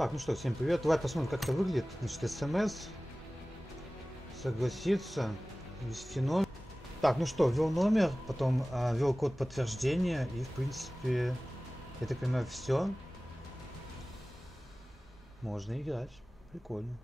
Так, ну что, всем привет. Давай посмотрим, как это выглядит. Значит, смс. Согласиться. Ввести номер. Так, ну что, ввел номер, потом а, ввел код подтверждения. И, в принципе, я так понимаю, все. Можно играть. Прикольно.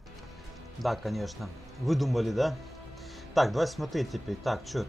Да, конечно. Выдумали, да? Так, давай смотреть теперь. Так, что,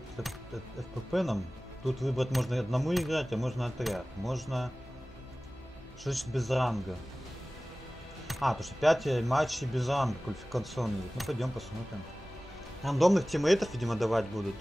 FPP нам? Тут выбрать можно одному играть, а можно отряд. Можно... Что значит без ранга? А, то что 5 матчей без ранга квалификационных. Ну пойдем посмотрим. Рандомных тиммейтов, видимо, давать будут.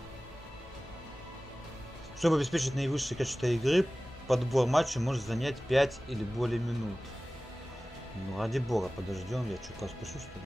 Чтобы обеспечить наивысшее качество игры, подбор матча может занять 5 или более минут. Ну, ради бога, подождем, я что, спешу, что ли?